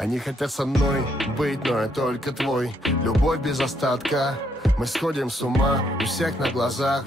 Они хотят со мной быть, но я только твой. Любовь без остатка. Мы сходим с ума у всех на глазах.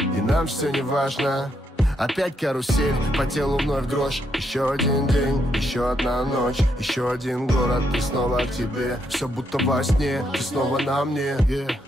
И нам все не важно. Опять карусель, по телу вновь дрожь. Еще один день, еще одна ночь. Еще один город, и снова к тебе. Все будто во сне, ты снова на мне. Yeah.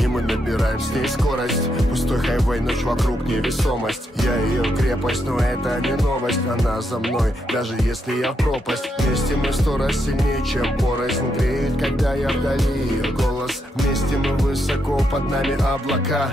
И мы набираем с ней скорость. Пустой хайвей, ночь вокруг невесомость. Я ее крепость, но это не новость. Она за мной, даже если я в пропасть. Вместе мы сто раз сильнее, чем порознь Греет, когда я вдали ее голос. Вместе мы высоко, под нами облака.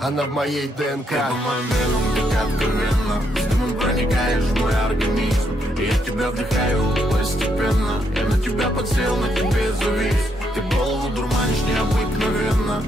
Она в моей ДНК. По моим венам, так откровенно. С дымом проникаешь в мой организм. И я тебя вдыхаю постепенно. Я на тебя подсел, на тебе завис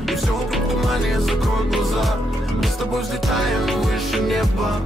И все вокруг тумане, закрой глаза Мы с тобой взлетаем выше неба.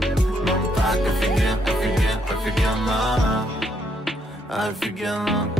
Нам так офиген, офиген, офигенно. Офигенно.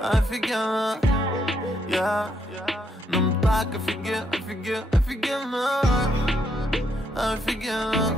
Офигенно. Я. Нам так офиген, офиген, офигенно. Офигенно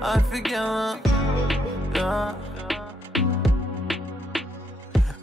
Офигенно yeah.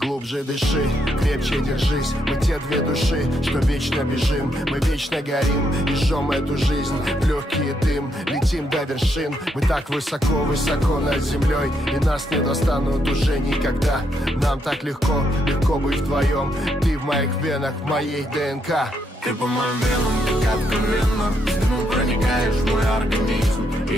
Глубже дыши, крепче держись. Мы те две души, что вечно бежим. Мы вечно горим и жжем эту жизнь. В легкий дым, летим до вершин. Мы так высоко-высоко над землей И нас не достанут уже никогда. Нам так легко, легко быть вдвоем Ты в моих венах, в моей ДНК. Ты по моим венам, как откровенно. Ты проникаешь в мой организм. И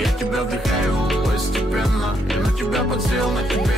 я тебя вдыхаю постепенно. Я на тебя подсел, на ты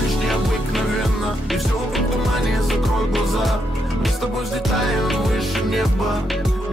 дурманишь необыкновенно. И все вокруг тумане, закрой глаза. Мы с тобой взлетаем выше неба.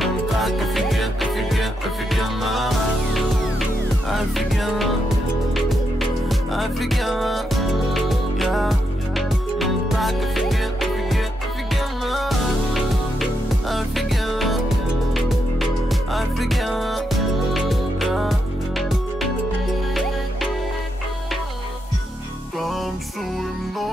Нам так офиген, офиген, офигенно. Офигенно. Офигенно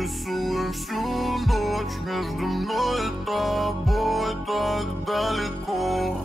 Рисуем всю ночь Между мной и тобой так далеко.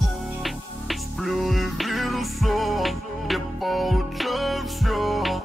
Сплю и вижу сон Где получаю все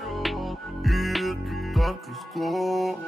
И это так легко.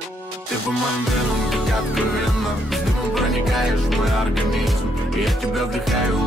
Ты по моим венам, как откровенно С дымом проникаешь в мой организм. И я тебя вдыхаю